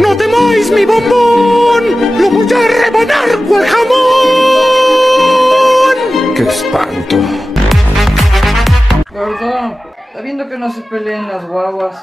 ¡No temáis mi bombón! ¡Lo voy a rebanar cual jamón! ¡Qué espanto! Gordo, está viendo que no se peleen las guaguas.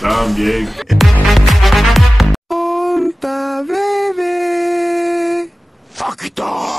También. ¡Ponta, bebé! ¡Paquito!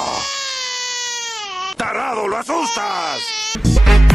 ¡Tarado, lo asustas! ¡Mira,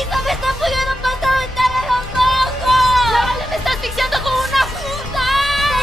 Isa me está poniendo pata ventana en los ojos! ¡La Vale me está asfixiando con una fruta!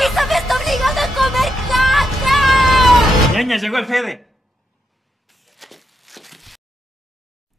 ¡Isa me está obligando a comer caca! Ñaña, llegó el Fede.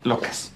Locas.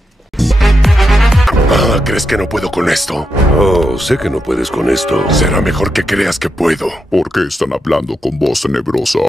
Ah, ¿crees que no puedo con esto? Oh, sé que no puedes con esto. Será mejor que creas que puedo. ¿Por qué están hablando con voz tenebrosa?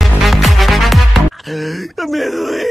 ¡Me duele!